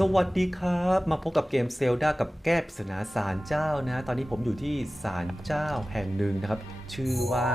สวัสดีครับ มาพบกับเกมเซลดากับแก้ปริศนาสารเจ้านะ ตอนนี้ผมอยู่ที่สารเจ้าแห่งหนึ่งนะครับ ชื่อว่า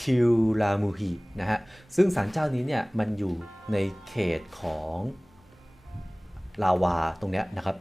คิวลามูฮีนะฮะ ซึ่งสารเจ้านี้เนี่ย มันอยู่ในเขตของลาวาตรงเนี้ยนะครับ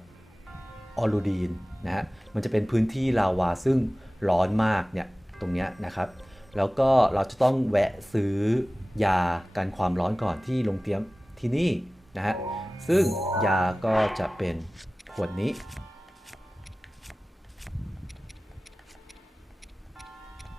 ออรูดีนนะฮะ มันจะเป็นพื้นที่ลาวาซึ่งร้อนมากเนี่ยตรงเนี้ยนะครับ แล้วก็เราจะต้องแวะซื้อยากันความร้อนก่อนที่โรงเตรียมที่นี่นะฮะ ซึ่งยาก็จะเป็นขวดนี้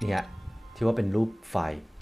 นี่ฮะที่ว่าเป็นรูปไฟ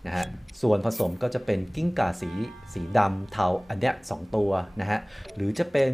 นะฮะ ส่วนผสมก็จะเป็นกิ้งก่าสีสีดำเทาอันเนี้ยสองตัวนะฮะ หรือจะเป็น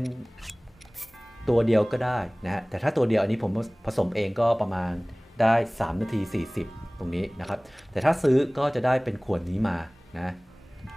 ตัวเดียวก็ได้นะฮะ แต่ถ้าตัวเดียวอันนี้ผมผสมเองก็ประมาณได้ 3 นาที 40 ตรงนี้นะครับ แต่ถ้าซื้อก็จะได้เป็นขวดนี้มานะ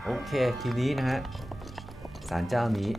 โอเคทีนี้นะฮะสารเจ้านี้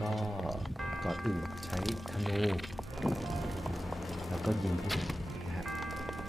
ก็ก่อนอื่นใช้ธนูแล้วก็ยิงที่นะฮะ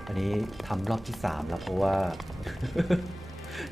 อันนี้ทำรอบที่ 3 แล้วเพราะว่า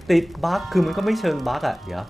ติดบั๊กคือมันก็ไม่เชิงบั๊กอะ่ะ เดี๋ยว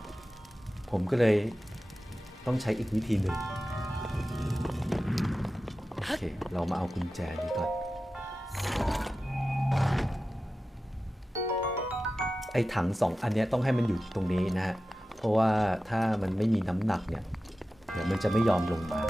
ผมก็เลยต้องใช้อีกวิธีหนึ่งโอเค เรามาเอากุญแจนี้ก่อนไอ้ถังสองอันนี้ต้องให้มันอยู่ตรงนี้นะฮะ เพราะว่าถ้ามันไม่มีน้ำหนักเนี่ย เดี๋ยวมันจะไม่ยอมลงมา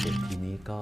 เด็กทีนี้ก็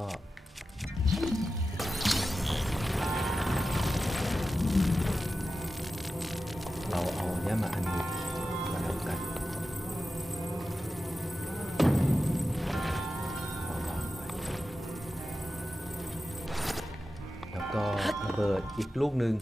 เราเอาเนี้ยมาอันนึงมาแล้วกันวางไว้แล้วก็ระเบิดอีกลูกหนึ่ง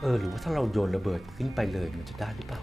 เออหรือว่าถ้าเราโยนระเบิดขึ้นไปเลยมันจะได้หรือเปล่า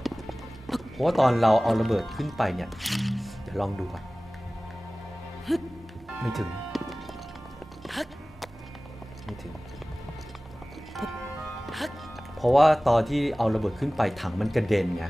เพราะว่าตอนเราเอาระเบิดขึ้นไปเนี่ย เดี๋ยวลองดูก่อนไม่ถึง ไม่ถึง เพราะว่าตอนที่เอาระเบิดขึ้นไปถังมันกระเด็นไง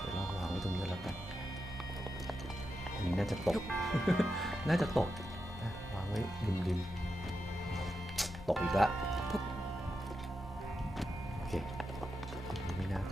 เดี๋ยวเราวางไว้ตรงนี้ก็แล้วกันอันนี้น่าจะตก น่าจะตกนะวางไว้ริมริมๆตกอีกแล้ว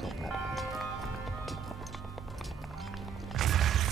ตกแล้ว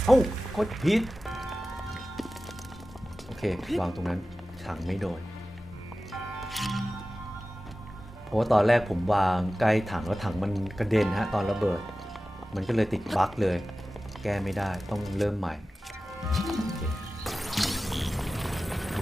เอ้ากดผิดโอเควางตรงนั้นถังไม่โดน เพราะว่าตอนแรกผมวางใกล้ถังแล้วถังมันกระเด็นฮะตอนระเบิด มันก็เลยติดบั๊กเลย แก้ไม่ได้ต้องเริ่มใหม่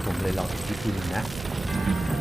ผมเลยลองอีกวิธีหนึงนะ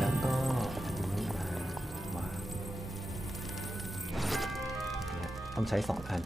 แล้วก็้องใช้สองอัน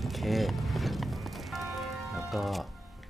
โอเค แล้วก็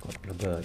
กดระเบิด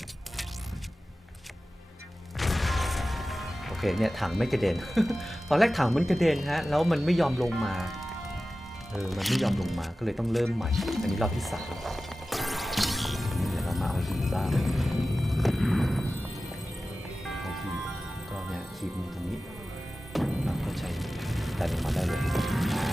โอเคเนี่ยถังไม่กระเด็น ตอนแรกถังมันกระเด็นฮะ แล้วมันไม่ยอมลงมา เออ มันไม่ยอมลงมา ก็เลยต้องเริ่มใหม่ อันนี้รอบที่สามเดี๋ยวเรามาเอาหีบบ้างเอาหีบก็เนี่ยหีบมีตรงนี้เราก็ใช้ดันออกมาได้เลยอา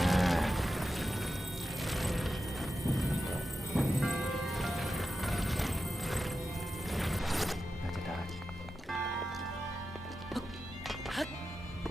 น่าจะได้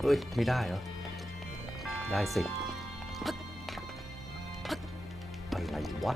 เฮ้ย ไม่ได้เหรอ ได้สิ อะไรวะ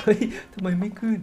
เฮ้ยทำไมไม่ขึ้น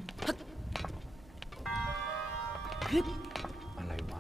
อะไรวะ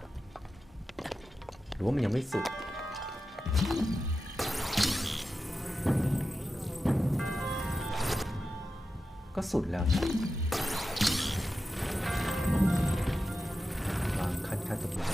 หรือว่ามันยังไม่สุดก็สุดแล้วนะวางขั้นขั้นตรงนี้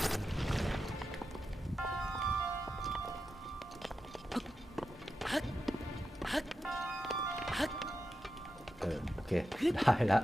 เคได้ละ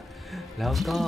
แล้วก็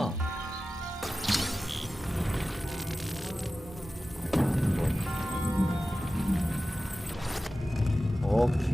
โอเค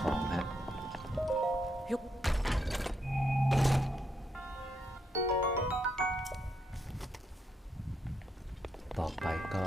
ของฮะยุกต่อไปก็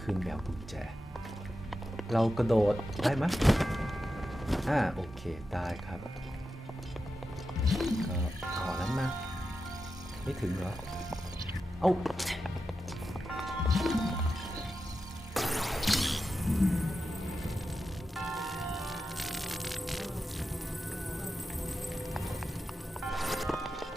ขึ้นแมวกุญแจ เรากระโดดได้ไหมอ่าโอเค ได้ครับ ก็ขอนั้นมา ไม่ถึงเหรอ เอ้า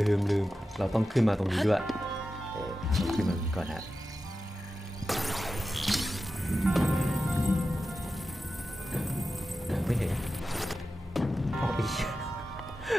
ลืมลืม เราต้องขึ้นมาตรงนี้ด้วยเอ่อต้องขึ้นมาตรงนี้ก่อนฮะ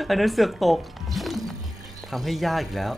อันนั้นเสือกตกทำให้ยากอีกแล้ว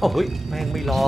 โอ้ยแม่งไม่รอ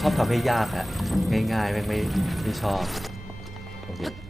ชอบทำให้ยากอะง่ายๆแม่งไม่ไม่ชอบ โอเค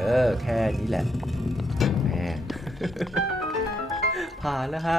เออ แค่นี้แหละแม่ผ่านแล้วฮะ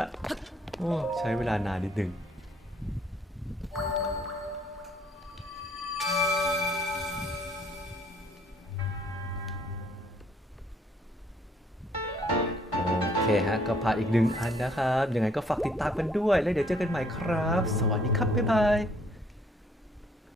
โอ้ ใช้เวลานานนิดนึงโอเคฮะก็ผ่านอีกหนึ่งอันนะครับ ยังไงก็ฝากติดตามกันด้วย แล้วเดี๋ยวเจอกันใหม่ครับ สวัสดีครับ บ๊ายบาย